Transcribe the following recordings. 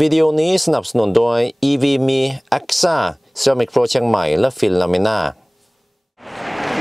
วิดีโอนี้สนับสนุนโดย EVme AXA Ceramic Pro เชียงใหม่ และฟิลลามิน่า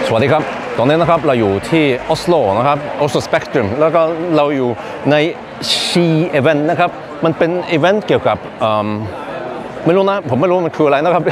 สวัสดีครับ ตอนนี้นะครับเราอยู่ที่ออสโลนะครับออสโลสเปกตรัมแล้วก็เราอยู่ใน SHE อีเวนต์นะครับ มันเป็นอีเวนต์เกี่ยวกับไม่รู้นะ ผมไม่รู้มันคืออะไรนะครับ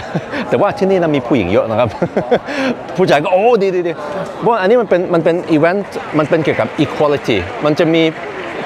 แต่ว่าที่นี่นะมีผู้หญิงเยอะนะครับ ผู้ชายก็โอ้ดีดีดีว่าอันนี้มันเป็นมันเป็นอีเวนต์มันเป็นเกี่ยวกับ equality มันจะมี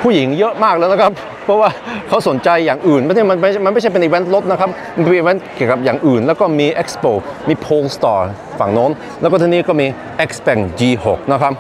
ผู้หญิงเยอะมากแล้วนะครับ เพราะว่าเขาสนใจอย่างอื่นไม่ใช่มันไม่มันไม่ใช่เป็นอีเวนต์รถนะครับ มันเป็นอีเวนต์เกี่ยวกับอย่างอื่น แล้วก็มี Expo มี Polestar ฝั่งโน้น แล้วก็ที่นี่ก็มี Xpeng G6 นะครับ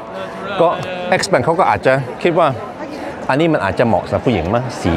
ก็ Xpeng เขาก็อาจจะคิดว่า อันนี้มันอาจจะเหมาะสำหรับผู้หญิงมั้งสี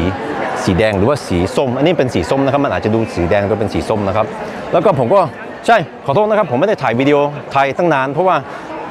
สีแดงหรือว่าสีส้ม อันนี้เป็นสีส้มนะครับ มันอาจจะดูสีแดงก็เป็นสีส้มนะครับ แล้วก็ผมก็ใช่ขอโทษนะครับ ผมไม่ได้ถ่ายวิดีโอถ่ายตั้งนาน เพราะว่า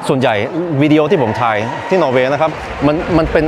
ส่วนใหญ่วิดีโอที่ผมถ่ายที่นอร์เวย์นะครับมันมันเป็น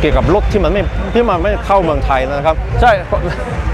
เกี่ยวกับรถที่มันไม่ที่มันไม่เข้าเมืองไทยนะครับ ใช่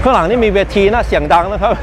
ข้างหลังนี่มีเวทีนะเสียงดังนะครับ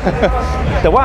แต่ว่า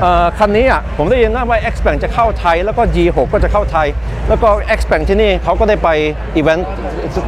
เอ่อคันนี้อะผมได้ยินนะว่า X Bank จะเข้าไทย แล้วก็ G6 ก็จะเข้าไทย แล้วก็ X Bank ที่นี่เขาก็ได้ไปอีเวนต์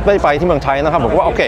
ได้ไปที่เมืองไทยนะครับผมว่าโอเค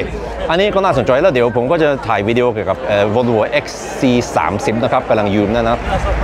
อันนี้ก็น่าสนใจแล้วเดี๋ยวผมก็จะถ่ายวิดีโอเกี่ยวกับเอ่อ Volvo XC30 นะครับกำลังยืมนะนะ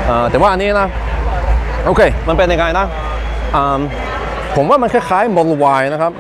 เอ่อแต่ว่าอันนี้นะโอเค มันเป็นยังไงนะอ่า ผมว่ามันคล้ายๆ Model Y นะครับ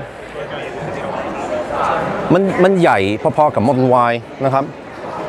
มันมันใหญ่พอๆกับ Model Y นะครับ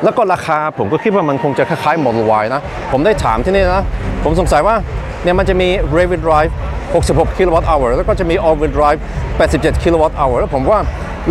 แล้วก็ราคาผมก็คิดว่ามันคงจะคล้ายๆ Model Y นะ ผมได้ถามที่นี่นะ ผมสงสัยว่าเนี่ยมันจะมี r e v i Drive 66 kilowatt hour แล้วก็จะมี All Wheel Drive 87 kilowatt hour แล้วผมว่า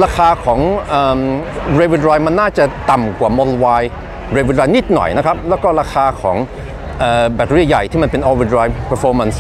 ราคาของอ r e v i Drive มันน่าจะต่ำกว่า Model Y r e v i Drive นิดหน่อยนะครับ แล้วก็ราคาของอแบตเตอรี่ใหญ่ที่มันเป็น All Wheel Drive Performance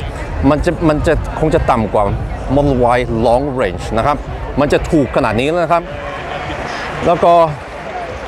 มันจะมันจะคงจะต่ำกว่า Model Y Long Range นะครับ มันจะถูกขนาดนี้แล้วนะครับ แล้วก็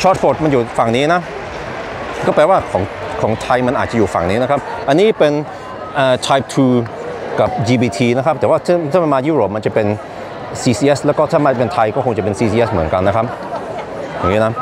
ช็อตโฟดมันอยู่ฝั่งนี้นะ ก็แปลว่าของของไทยมันอาจจะอยู่ฝั่งนี้นะครับ อันนี้เป็น Type 2 กับ GBT นะครับ แต่ว่าถ้าถ้ามันมายุโรปมันจะเป็น CCS แล้วก็ถ้ามาเป็นไทยก็คงจะเป็น CCS เหมือนกันนะครับ อย่างนี้นะ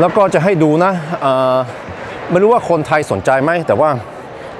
แล้วก็จะให้ดูนะไม่รู้ว่าคนไทยสนใจไหม แต่ว่า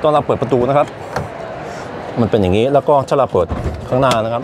ตอนเราเปิดประตูนะครับ มันเป็นอย่างนี้แล้วก็ถ้าเราเปิดข้างหน้านะครับ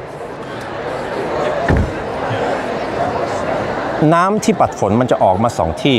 น้ำที่ปัดฝนมันจะออกมาสองที่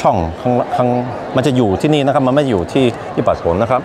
ช่องข้างข้างมันจะอยู่ที่นี่นะครับ มันไม่อยู่ที่ที่ปัดฝนนะครับ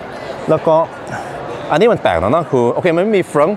แล้วก็อันนี้มันแปลกนะนะคือโอเคมันไม่มีฟรัง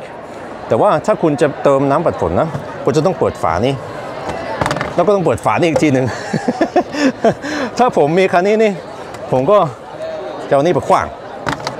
แต่ว่าถ้าคุณจะเติมน้ำปัดฝนนะคุณจะต้องเปิดฝานี่แล้วก็ต้องเปิดฝานี่อีกทีหนึ่งถ้าผมมีคันนี้นี่ ผมก็จะเอานี่ไปขว้าง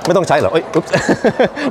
ไม่ต้องใช้หรอกเอ้ยอุ๊บ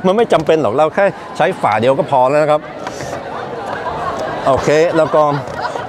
มันไม่จำเป็นหรอกเราแค่ใช้ฝาเดียวก็พอแล้วนะครับ โอเคแล้วก็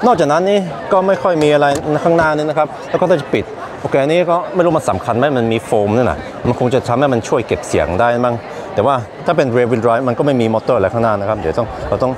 นอกจากนั้นนี่ก็ไม่ค่อยมีอะไรข้างหน้านี่นะครับ แล้วก็จะปิดโอเคนี้ก็ไม่รู้มันสำคัญไหมมันมีโฟมนี่นะมันคงจะทำให้มันช่วยเก็บเสียงได้มั้งแต่ว่าถ้าเป็น rear wheel drive มันก็ไม่มีมอเตอร์อะไรข้างหน้านะครับ เดี๋ยวต้องเราต้อง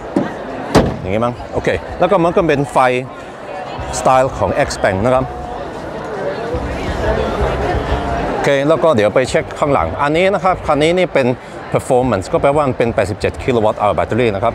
อย่างงี้มั้งโอเค แล้วก็มันก็เป็นไฟสไตล์ของ X Bank นะครับ เคแล้วก็เดี๋ยวไปเช็คข้างหลัง อันนี้นะครับ คันนี้นี่เป็น performance ก็แปลว่ามันเป็น 87 kilowatt hour แบตเตอรี่นะครับ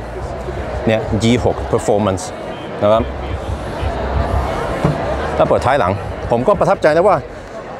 เนี่ย G6 performance นะครับ ถ้าเปิดท้ายหลัง ผมก็ประทับใจนะว่า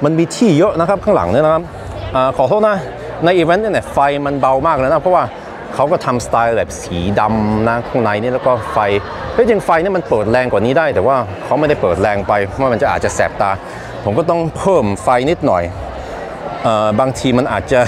มันมีที่เยอะนะครับข้างหลังเนี่ยนะครับอขอโทษนะ ในอีเวนต์เนี่ยไฟมันเบามากเลยนะ เพราะว่าเขาก็ทำสไตล์แบบสีดำนะข้างในนี่แล้วก็ไฟเฮ้ยจริงไฟนี่มันเปิดแรงกว่านี้ได้ แต่ว่าเขาไม่ได้เปิดแรงไปเพราะมันจะอาจจะแสบตา ผมก็ต้องเพิ่มไฟนิดหน่อย บางทีมันอาจจะ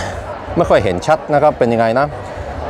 ไม่ค่อยเห็นชัดนะครับเป็นยังไงนะ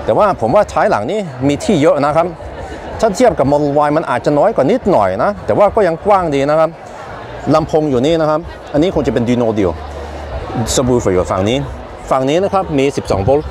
แต่ว่าผมว่าท้ายหลังนี่มีที่เยอะนะครับถ้าเทียบกับ Model Y มันอาจจะน้อยกว่านิดหน่อยนะ แต่ว่าก็ยังกว้างดีนะครับลำโพงอยู่นี่นะครับ อันนี้คงจะเป็นดีโนเดียวสบูฟอยู่ฝั่งนี้ ฝั่งนี้นะครับมี 12 โวลต์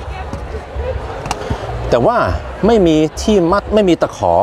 แต่ว่าไม่มีที่มัดไม่มีตะขอ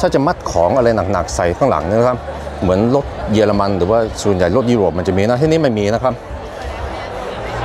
ถ้าจะมัดของอะไรหนักๆใส่ข้างหลังนะครับ เหมือนรถเยอรมันหรือว่าส่วนใหญ่รถยุโรปมันจะมีนะที่นี่ไม่มีนะครับ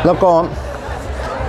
แล้วก็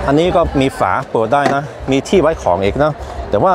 อันนี้ก็มีฝาเปิดได้นะ มีที่ไว้ของอีกนะ แต่ว่า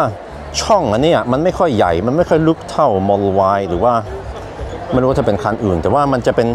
ช่องอันนี้มันไม่ค่อยใหญ่ มันไม่ค่อยลึกเท่า Model Y หรือว่าไม่รู้ว่าเป็นคันอื่น แต่ว่ามันจะเป็น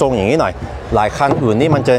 ทรงอย่างนี้หน่อย หลายคันอื่นนี่มันจะ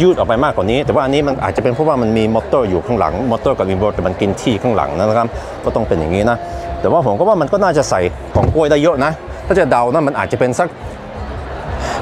ยืดออกไปมากกว่านี้ แต่ว่าอันนี้มันอาจจะเป็นเพราะว่ามันมีมอเตอร์อยู่ข้างหลัง มอเตอร์กับร์เตอร์มันกินที่ข้างหลังนะครับ ก็ต้องเป็นอย่างนี้นะ แต่ว่าผมก็ว่ามันก็น่าจะใส่กล่องกล้วยได้เยอะนะ ถ้าจะเดานะมันอาจจะเป็นสัก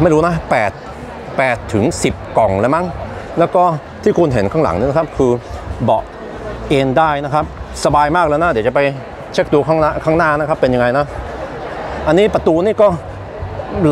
ไม่รู้นะ8 8ถึง10 กล่องแล้วมั้ง แล้วก็ที่คุณเห็นข้างหลังนี่นะครับ คือเบาะเอนได้นะครับ สบายมากแล้วนะเดี๋ยวจะไปเช็คดูข้างหน้าข้างหน้านะครับเป็นยังไงนะ อันนี้ประตูนี่ก็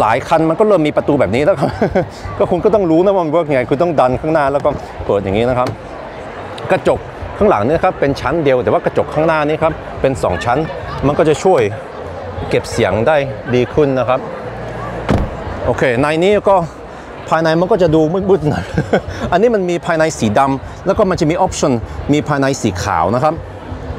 หลายคันมันก็เริ่มมีประตูแบบนี้แล้วครับก็คุณก็ต้องรู้นะว่ามันว่าไงคุณต้องดันข้างหน้าแล้วก็เปิดอย่างนี้นะครับ กระจกข้างหลังนี่ครับเป็นชั้นเดียว แต่ว่ากระจกข้างหน้านี่ครับเป็น 2 ชั้น มันก็จะช่วยเก็บเสียงได้ดีขึ้นนะครับโอเคในนี้ก็ ภายในมันก็จะดูมืดๆหน่อยอันนี้มันมีภายในสีดำแล้วก็มันจะมีออปชันมีภายในสีขาวนะครับ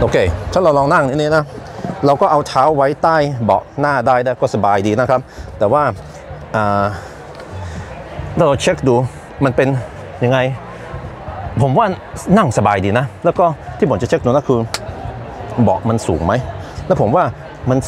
โอเค ถ้าเราลองนั่งนี่นะเราก็เอาเท้าไว้ใต้เบาะหน้าได้ได้ก็สบายดีนะครับ แต่ว่าเราเช็คดูมันเป็นยังไง ผมว่านั่งสบายดีนะ แล้วก็ที่ผมจะเช็คดูก็คือเบาะมันสูงไหม แล้วผมว่ามัน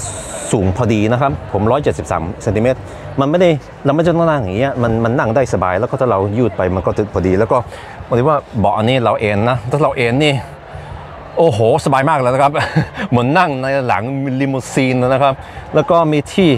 สูงพอดีนะครับ ผม 173เซนติเมตรมันไม่ได้เราไม่จำต้องนั่งอย่างเงี้ยมันมันนั่งได้สบายแล้วก็ถ้าเรายืดไปมันก็จะพอดี แล้วก็บอกเลยว่าเบาะนี้เราเอนนะถ้าเราเอนนี่โอ้โห สบายมากแล้วนะครับ เหมือนนั่งในหลังลิมูซีนนะครับ แล้วก็มีที่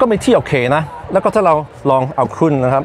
ก็มีที่โอเคนะ แล้วก็ถ้าเราลองเอาขึ้นนะครับ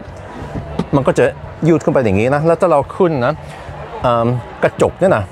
มันก็จะยืดขึ้นไปอย่างนี้นะ แล้วถ้าเราขึ้นนะกระจกเนี่ยนะ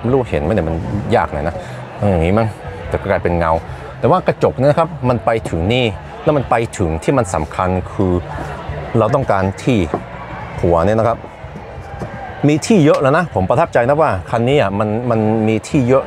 ไม่รู้เห็นไหมเนี่ยมันยากหน่อยนะอาอย่างนี้มั้งแต่ก็กลายเป็นเงา แต่ว่ากระจกนะครับมันไปถึงนี่แล้วมันไปถึงที่มันสำคัญคือเราต้องการที่หัวเนี่ยนะครับ มีที่เยอะแล้วนะ ผมประทับใจนะว่าคันนี้อะมันมันมีที่เยอะ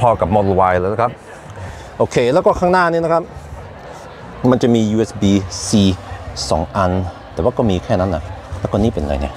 พอๆกับ Model Y แล้วนะครับ โอเค แล้วก็ข้างหน้านี่นะครับ มันจะมี USB C 2 อัน แต่ว่าก็มีแค่นั้นนะแล้วก็นี่เป็นอะไรเนี่ย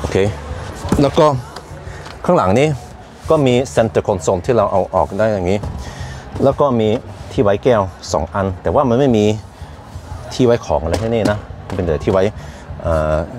โอเค แล้วก็ข้างหลังนี้ก็มี Center Console ที่เราเอาออกได้อย่างนี้ แล้วก็มี ที่ไว้แก้ว 2 อัน แต่ว่ามันไม่มีที่ไว้ของอะไรที่นี่นะเป็นแต่ที่ไว้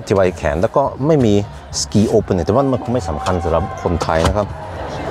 ที่ไว้แขนแล้วก็ไม่มี Ski Open แต่ว่ามันคงไม่สำคัญสำหรับคนไทยนะครับ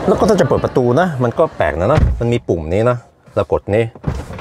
แล้วก็ถ้าจะเปิดประตูนะ มันก็แปลกนะนะมันมีปุ่มนี้นะเรากดนี้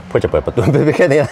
เพื่อจะเปิดประตูเป็นแค่นี้นะ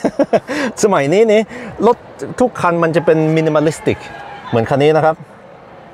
สมัยนี้นี่รถทุกคันมันจะเป็นมินิม a ลิสติกเหมือนคันนี้นะครับ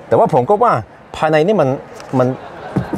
แต่ว่าผมก็ว่าภายในนี่มันมัน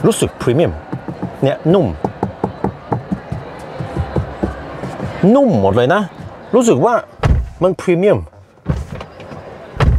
รู้สึกพรีเมียมเนี่ยนุ่ม นุ่มหมดเลยนะ รู้สึกว่ามันพรีเมียม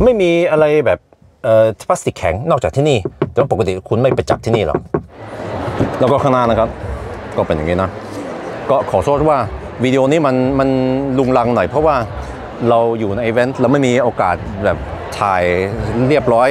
ไม่มีอะไรแบบเอ่อพลาสติกแข็งนอกจากที่นี่ แต่ว่าปกติคุณไม่ไปจับที่นี่หรอก แล้วก็ข้างหน้านะครับ ก็เป็นอย่างนี้นะ ก็ขอโทษว่าวิดีโอนี้มันมันลุงลังหน่อยเพราะว่าเราอยู่ในอีเวนต์เราไม่มีโอกาสแบบถ่ายเรียบร้อย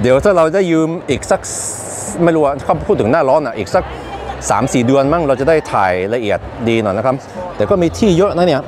เดี๋ยวถ้าเราได้ยืมอีกสัก ไม่รู้ว่าเขาพูดถึงหน้าร้อนอะอีกสัก 3-4 เดือนมั้งเราจะได้ถ่ายละเอียดดีหน่อยนะครับ แต่ก็มีที่เยอะนะเนี่ย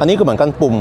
อันนี้ก็เหมือนกันปุ่ม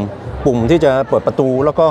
ปุ่มที่จะเปิดประตูแล้วก็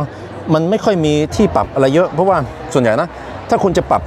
มันไม่ค่อยมีที่ปรับอะไรเยอะ เพราะว่าส่วนใหญ่นะ ถ้าคุณจะปรับ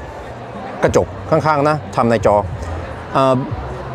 กระจกข้างๆนะทำในจอ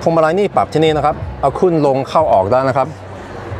พวงมาลัยนี่ปรับที่นี่นะครับ เอาขึ้นลงเข้าออกได้นะครับ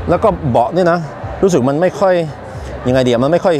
แล้วก็เบาะนี่นะ รู้สึกมันไม่ค่อยยังไงเดียมันไม่ค่อย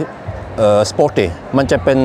เอ่อสปอร์ตี้มันจะเป็น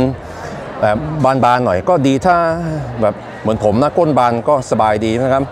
แบบบานๆหน่อยก็ดีถ้าแบบเหมือนผมนะก้นบานก็สบายดีนะครับ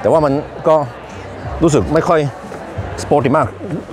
แต่ว่ามันก็รู้สึกไม่ค่อย sporty มาก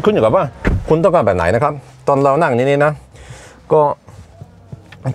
ขึ้นอยู่กับว่าคุณต้องการแบบไหนนะครับ ตอนเรานั่งนี่นะ ก็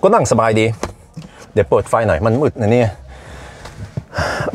ก็นั่งสบายดี เดี๋ยวเปิดไฟหน่อยมันมืดนะเนี่ย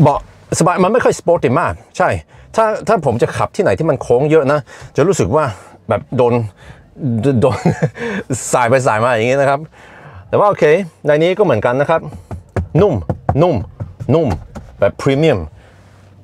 เบาะสบายมันไม่ค่อย sporty มาก ใช่ ถ้าถ้าผมจะขับที่ไหนที่มันโค้งเยอะนะ จะรู้สึกว่าแบบโดนโดนส่ายไปส่ายมาอย่างนี้นะครับ แต่ว่าโอเค ในนี้ก็เหมือนกันนะครับ นุ่ม นุ่ม นุ่ม แบบพรีเมียม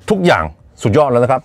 ทุกอย่างสุดยอดแล้วนะครับ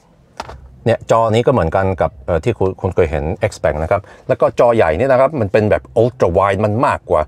เนี่ยจอนี้ก็เหมือนกันกับที่คุณคุณเคยเห็น X b a n k นะครับ แล้วก็จอใหญ่นี่นะครับ มันเป็นแบบ ultra wide มันมากกว่า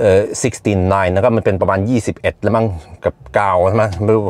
เอ่อ16.9 นะครับ มันเป็นประมาณ 21 แล้วมั้งกับ9ใช่ไหมไม่รู้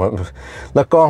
แล้วก็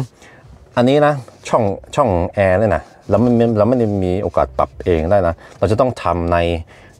อันนี้นะ ช่องช่องแอร์เนี่ยนะเราไม่เราไม่ได้มีโอกาสปรับเองได้นะ เราจะต้องทำใน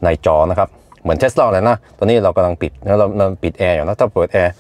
ในจอนะครับ เหมือนเทสลาเลยนะ ตอนนี้เรากำลังปิดแล้วเราเราปิดแอร์อยู่นะถ้าเปิดแอร์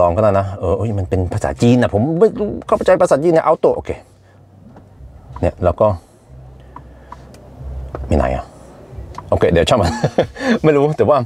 ลองก็ได้นะ เออมันเป็นภาษาจีนนะผมไม่รู้เข้าใจภาษาจีนเนี่ยเอาตัวโอเค เนี่ยแล้วก็มีไหนอะ โอเค เดี๋ยวช่างมัน ไม่รู้แต่ว่า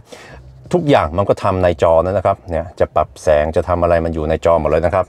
ทุกอย่างมันก็ทำในจอนั่นนะครับ เนี่ยจะปรับแสงจะทำอะไรมันอยู่ในจอหมดเลยนะครับ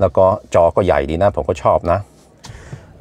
แล้วก็จอก็ใหญ่ดีนะ ผมก็ชอบนะ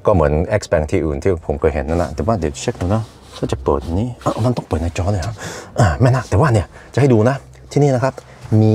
ก็เหมือน X b a n k ที่อื่นที่ผมเคยเห็นนั่นนะแต่ว่าเดี๋ยวเช็คดูนะ ถ้าจะเปิดอันนี้อะมันต้องเปิดในจอเลยครับอ่าไม่นะแต่ว่าเนี่ยจะให้ดูนะที่นี่นะครับ มี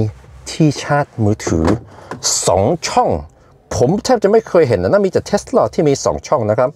ที่ชาร์จมือถือ 2 ช่อง ผมแทบจะไม่เคยเห็นนะน่ามีแต่เทสลาที่มี 2 ช่องนะครับ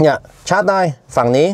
เนี่ยชาร์จได้ฝั่งนี้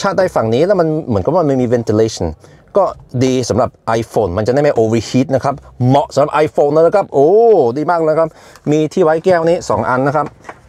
ชาร์จได้ฝั่งนี้แล้วมันเหมือนกับว่ามันมี ventilation ก็ดีสำหรับ iPhone มันจะได้ไม่ overheat นะครับ เหมาะสำหรับ iPhone นะครับ โอ้ ดีมากนะครับ มีที่ไว้แก้วนี้ 2 อันนะครับ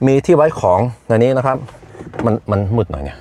มีที่ไว้ของในนี้นะครับ มันมันมืดหน่อยเนี่ย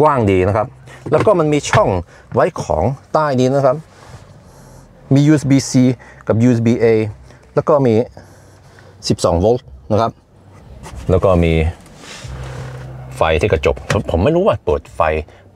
กว้างดีนะครับ แล้วก็มันมีช่องไว้ของใต้นี้นะครับ มี USB-C กับ USB-A แล้วก็มี 12 โวลต์นะครับ แล้วก็มีไฟที่กระจก ผมไม่รู้ว่าเปิดไฟ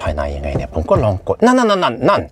ภายในยังไงเนี่ย ผมก็ลองกด นั่นนั่นนั่นนั่นนั่น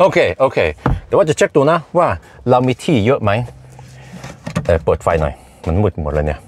โอเค โอเค เดี๋ยวว่าจะเช็คดูนะว่าเรามีที่เยอะไหมเออเปิดไฟหน่อย มันมืดหมดเลยเนี่ย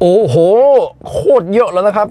โอ้โห โคตรเยอะแล้วนะครับ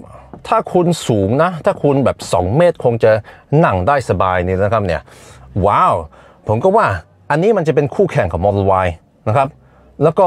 ถ้าคุณสูงนะ ถ้าคุณแบบ 2 เมตรคงจะนั่งได้สบายนี่นะครับเนี่ย ว้าว ผมก็ว่าอันนี้มันจะเป็นคู่แข่งของ Model Y นะครับ แล้วก็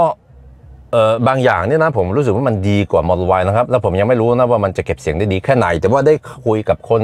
บางอย่างเนี่ยนะผมรู้สึกว่ามันดีกว่า Model Y นะครับ แล้วผมยังไม่รู้นะว่ามันจะเก็บเสียงได้ดีแค่ไหน แต่ว่าได้คุยกับคน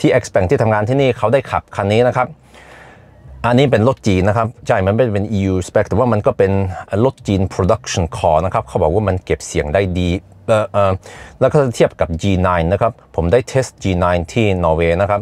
ที่ Xpeng ที่ทำงานที่นี่เขาได้ขับคันนี้นะครับ อันนี้เป็นรถจีนนะครับ ใช่ มันไม่เป็น EU spec แต่ว่ามันก็เป็นรถจีน production car นะครับ เขาบอกว่ามันเก็บเสียงได้ดี แล้วก็เทียบกับ G9 นะครับ ผมได้เทส G9 ที่นอร์เวย์นะครับ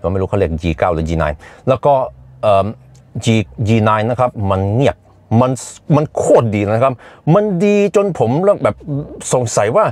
เราไม่รู้เขาเรียก G9 หรือ G9 แล้วก็ G G9 นะครับ มันเงียบมันมันโคตรดีนะครับ มันดีจนผมเริ่มแบบสงสัยว่า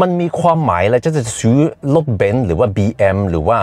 มันมีความหมายอะไรจะจะซื้อรถเบนซ์หรือว่า BM หรือว่า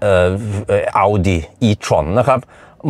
เอ่อเอ่อ Audi e-tron นะครับ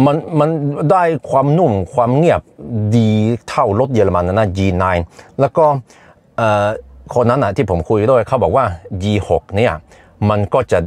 มันมันได้ความนุ่มความเงียบดีเท่ารถเยอรมันนะนะ G9 แล้วก็เอ่อ คนนั้นนะที่ผมคุยด้วยเขาบอกว่า G6 เนี่ยมันก็จะ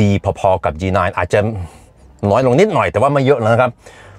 ดีพอๆกับ G9 อาจจะน้อยลงนิดหน่อยแต่ว่าไม่เยอะนะครับ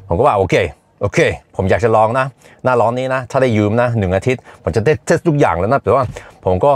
ผมก็ว่าโอเคโอเค ผมอยากจะลองนะ หน้าร้อนนี้นะ ถ้าได้ยืมนะหนึ่งอาทิตย์ ผมจะได้ test ทุกอย่างแล้วนะแต่ว่าผมก็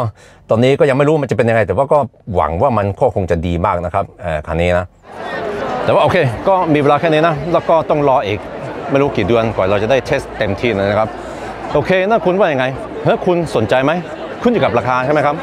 ตอนนี้ก็ยังไม่รู้มันจะเป็นยังไง แต่ว่าก็หวังว่ามันก็คงจะดีมากนะครับเออคันนี้นะ แต่ว่าโอเค ก็มีเวลาแค่นี้นะ แล้วก็ต้องรออีกไม่รู้กี่เดือนกว่าเราจะได้ test เต็มที่นะครับ โอเคนะคุณว่ายังไงเฮ้ยคุณสนใจไหม ขึ้นอยู่กับราคาใช่ไหมครับ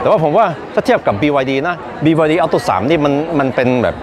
แต่ว่าผมว่าถ้าเทียบกับ BYD นะ BYD Atto 3 นี่มันมันเป็นแบบ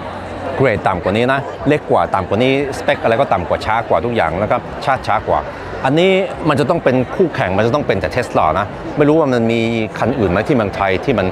เกรดต่ำกว่านี้นะ เล็กกว่าต่ำกว่านี้ สเปคอะไรก็ต่ำกว่าช้ากว่าทุกอย่างนะครับชาติช้ากว่า อันนี้มันจะต้องเป็นคู่แข่งมันจะต้องเป็นแต่เทสลานะ ไม่รู้ว่ามันมีคันอื่นไหมที่เมืองไทยที่มัน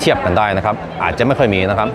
เทียบกันได้นะครับ อาจจะไม่ค่อยมีนะครับ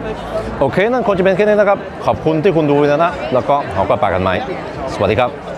โอเค นั่นคงจะเป็นแค่นี้นะครับ ขอบคุณที่คุณดูนะนะ แล้วก็เราก็ปากันไหม สวัสดีครับ